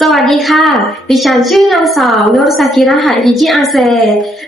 สวัสดีค่ะ ดิฉันชื่อนางสาวนรสกิรหัสฮิจิอาเซ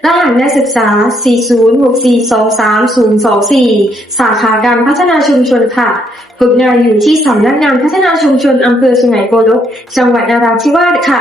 รหัสนักศึกษา 406423024 สาขาการพัฒนาชุมชนค่ะ ฝึกงานอยู่ที่สำนักงานพัฒนาชุมชนอำเภอสุไหงโกลก จังหวัดนราธิวาสค่ะ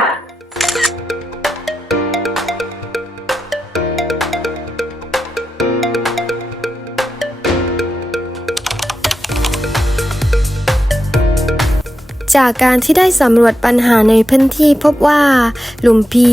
จากการที่ได้สำรวจปัญหาในพื้นที่พบว่า หลุมพี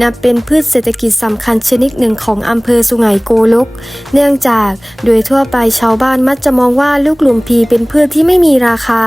นับเป็นพืชเศรษฐกิจสำคัญชนิดหนึ่งของอำเภอสุไหงโกลก เนื่องจากโดยทั่วไปชาวบ้านมักจะมองว่าลูกหลุมพีเป็นพืชที่ไม่มีราคา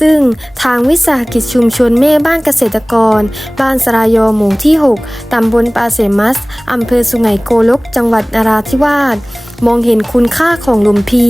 ซึ่งทางวิสาหกิจชุมชนแม่บ้านเกษตรกร บ้านสรายอหมู่ที่ 6 ตำบลปาเสมัสอำเภอสุไหงโกลก จังหวัดนราธิวาส มองเห็นคุณค่าของหลุมพี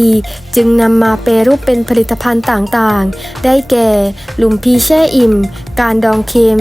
จึงนำมาแปรรูปเป็นผลิตภัณฑ์ต่างๆ ได้แก่หลุมพีแช่อิ่ม การดองเค็ม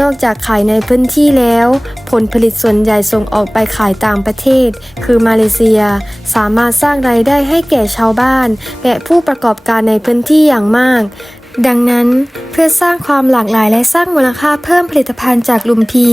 นอกจากขายในพื้นที่แล้ว ผลผลิตส่วนใหญ่ส่งออกไปขายต่างประเทศ คือมาเลเซีย สามารถสร้างรายได้ให้แก่ชาวบ้าน และผู้ประกอบการในพื้นที่อย่างมากดังนั้นเพื่อสร้างความหลากหลายและสร้างมูลค่าเพิ่มผลิตภัณฑ์จากลุมพี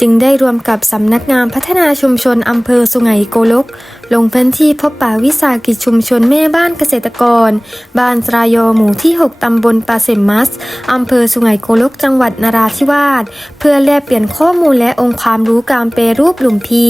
จึงได้รวมกับสำนักงานพัฒนาชุมชนอำเภอสุไหงโกลก ลงพื้นที่พบป่าวิสาหกิจชุมชนแม่บ้านเกษตรกร บ้านสรายอหมู่ที่ 6 ตำบลปาเซมมัสอำเภอสุไหงโกลก จังหวัดนราธิวาสเพื่อแลกเปลี่ยนข้อมูลและองค์ความรู้การแปรรูปหลุมพี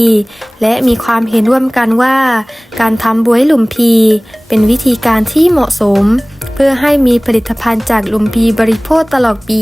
และมีความเห็นร่วมกันว่า การทำบวยหลุมพี เป็นวิธีการที่เหมาะสมเพื่อให้มีผลิตภัณฑ์จากลุมพีบริโภคตลอดปี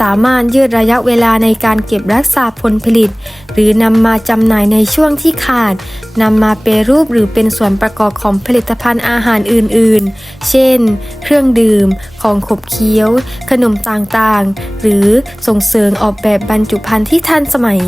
สามารถยืดระยะเวลาในการเก็บรักษาผลผลิต หรือนำมาจำหน่ายในช่วงที่ขาดนำมาเปรรูปหรือเป็นส่วนประกอบของผลิตภัณฑ์อาหารอื่นๆ เช่น เครื่องดื่ม ของขบเคี้ยว ขนมต่างๆ หรือส่งเสริมออกแบบบรรจุภัณฑ์ที่ทันสมัย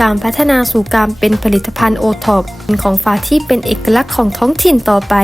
การพัฒนาสู่การเป็นผลิตภัณฑ์โอท็อปของฝาที่เป็นเอกลักษณ์ของท้องถิ่นต่อไป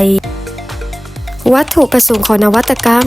วัตถุประสงค์ของนวัตกรรม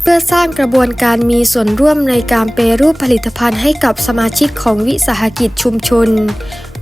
เพื่อสร้างกระบวนการมีส่วนร่วมในการแปรรูปผลิตภัณฑ์ให้กับสมาชิกของวิสาหกิจชุมชน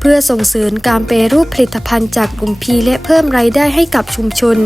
เพื่อส่งเสริมการแปรรูปผลิตภัณฑ์จากกลุ่มพีและเพิ่มรายได้ให้กับชุมชน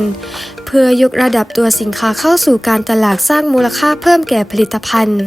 เพื่อยกระดับตัวสินค้าเข้าสู่การตลาดสร้างมูลค่าเพิ่มแก่ผลิตภัณฑ์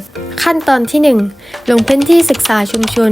ขั้นตอนที่ 1 ลงพื้นที่ศึกษาชุมชน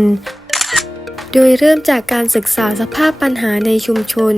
โดยเริ่มจากการศึกษาสภาพปัญหาในชุมชน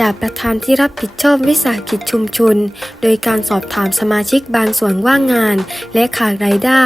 จากประธานที่รับผิดชอบวิสาหกิจชุมชน โดยการสอบถามสมาชิกบางส่วนว่างงาน และขาดรายได้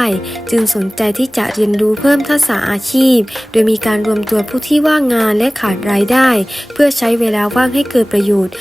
จึงสนใจที่จะเรียนรู้เพิ่มทักษะอาชีพ โดยมีการรวมตัวผู้ที่ว่างงานและขาดรายได้ เพื่อใช้เวลาว่างให้เกิดประโยชน์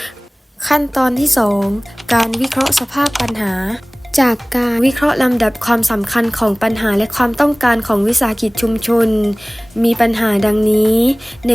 ขั้นตอนที่ 2 การวิเคราะห์สภาพปัญหา จากการวิเคราะห์ลำดับความสำคัญของปัญหาและความต้องการของวิสาหกิจชุมชน มีปัญหาดังนี้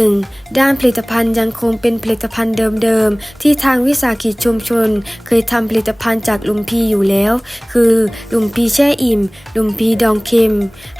1. ด้านผลิตภัณฑ์ยังคงเป็นผลิตภัณฑ์เดิมๆ ที่ทางวิสาหกิจชุมชน เคยทำผลิตภัณฑ์จากลุมพีอยู่แล้ว คือลุมพีแช่อิ่ม ลุมพีดองเค็ม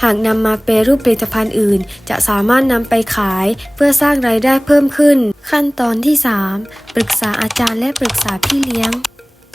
หากนำมาแปรรูปผลิตภัณฑ์อื่น จะสามารถนำไปขายเพื่อสร้างรายได้เพิ่มขึ้น ขั้นตอนที่ 3 ปรึกษาอาจารย์และปรึกษาพี่เลี้ยง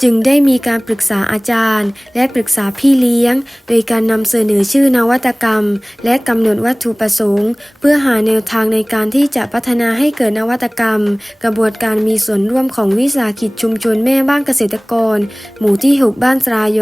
จึงได้มีการปรึกษาอาจารย์ และปรึกษาพี่เลี้ยง โดยการนำเสนอชื่อนวัตกรรม และกำหนดวัตถุประสงค์ เพื่อหาแนวทางในการที่จะพัฒนาให้เกิดนวัตกรรม กระบวนการมีส่วนร่วมของวิสาหกิจชุมชนแม่บ้านเกษตรกร หมู่ที่6บ้านสรายโย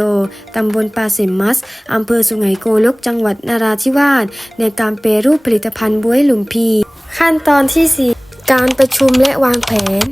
ตำบลปาเสมมัสอำเภอสุไหงโกลกจังหวัดนราธิวาสในการแปรรูปผลิตภัณฑ์บ๊วยหลุมพี ขั้นตอนที่ 4 การประชุมและวางแผน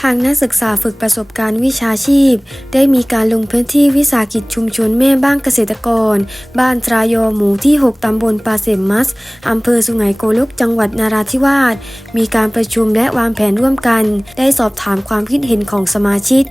ทางนักศึกษาฝึกประสบการณ์วิชาชีพ ได้มีการลงพื้นที่วิสาหกิจชุมชนแม่บ้านเกษตรกร บ้านตรายอหมู่ที่ 6 ตำบลปาเสมมัส อำเภอสุไหงโกลก จังหวัดนาราธิวาส มีการประชุมและวางแผนร่วมกัน ได้สอบถามความคิดเห็นของสมาชิก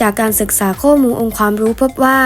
จากการศึกษาข้อมูลองค์ความรู้พบว่า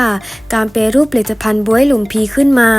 การแปรรูปผลิตภัณฑ์บ๊วยหลุมพีขึ้นมา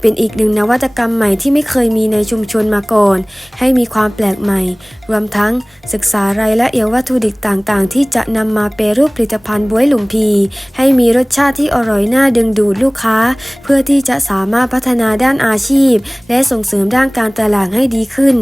เป็นอีกหนึ่งนวัตกรรมใหม่ที่ไม่เคยมีในชุมชนมาก่อน ให้มีความแปลกใหม่ รวมทั้งศึกษารายละเอียดวัตถุดิบต่างๆ ที่จะนำมาเปรูปผลิตภัณฑ์บ๊วยหลุมพี ให้มีรสชาติที่อร่อยน่าดึงดูดลูกค้า เพื่อที่จะสามารถพัฒนาด้านอาชีพ และส่งเสริมด้านการตลาดให้ดีขึ้น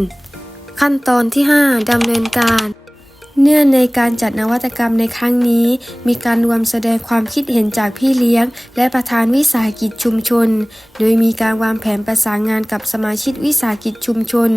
ขั้นตอนที่ 5ดำเนินการ เนื่องในการจัดนวัตกรรมในครั้งนี้ มีการรวมแสดงความคิดเห็นจากพี่เลี้ยง และประธานวิสาหกิจชุมชน โดยมีการวางแผนประสานงานกับสมาชิกวิสาหกิจชุมชน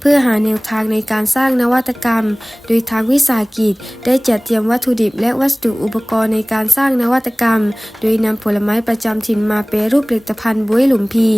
เพื่อหาแนวทางในการสร้างนวัตกรรม โดยทางวิสาหกิจได้จัดเตรียมวัตถุดิบและวัสดุอุปกรณ์ในการสร้างนวัตกรรม โดยนำผลไม้ประจำถิ่นมาแปรรูปผลิตภัณฑ์บุ้ยหลุมพี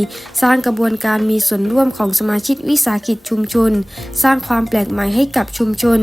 สร้างกระบวนการมีส่วนร่วมของสมาชิกวิสาหกิจชุมชน สร้างความแปลกใหม่ให้กับชุมชน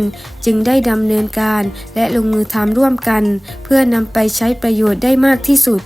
จึงได้ดำเนินการ และลงมือทำร่วมกัน เพื่อนำไปใช้ประโยชน์ได้มากที่สุด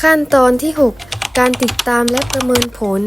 ขั้นตอนที่ 6 การติดตามและประเมินผล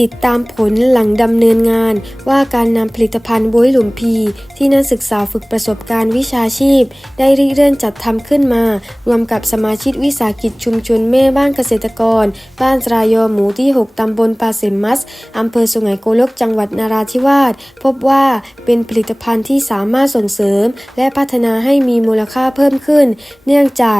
ติดตามผลหลังดำเนินงานว่าการนำผลิตภัณฑ์บุ้ยหลุมพี ที่นักศึกษาฝึกประสบการณ์วิชาชีพ ได้ริเริ่มจัดทำขึ้นมา รวมกับสมาชิกวิสาหกิจชุมชนแม่บ้านเกษตรกร บ้านตรายอหมูที่ 6 ตำบลปาเสมมัสอำเภอสุไหงโกลกจังหวัดนาราธิวาสพบว่าเป็นผลิตภัณฑ์ที่สามารถส่งเสริม และพัฒนาให้มีมูลค่าเพิ่มขึ้น เนื่องจา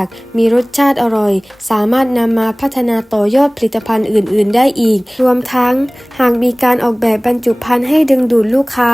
กมีรสชาติอร่อย สามารถนำมาพัฒนาต่อยอดผลิตภัณฑ์อื่น ๆ ได้อีก รวมทั้งหากมีการออกแบบบรรจุภัณฑ์ให้ดึงดูดลูกค้า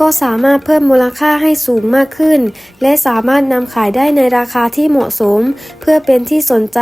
ก็สามารถเพิ่มมูลค่าให้สูงมากขึ้น และสามารถนำขายได้ในราคาที่เหมาะสม เพื่อเป็นที่สนใจ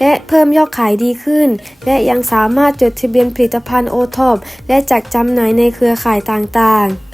และเพิ่มยอดขายดีขึ้น และยังสามารถจดทะเบียนผลิตภัณฑ์โอท็อปและจัดจำหน่ายในเครือข่ายต่างๆ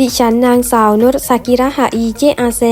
ดิฉันนางสาวนุชสากิระหะอีเจอาแซ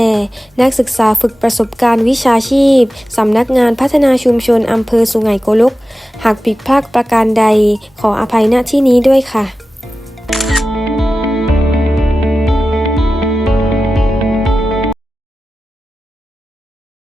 นักศึกษาฝึกประสบการณ์วิชาชีพ สำนักงานพัฒนาชุมชนอำเภอสุไหงโกลก หากผิดพลาดประการใด ขออภัยณที่นี้ด้วยค่ะ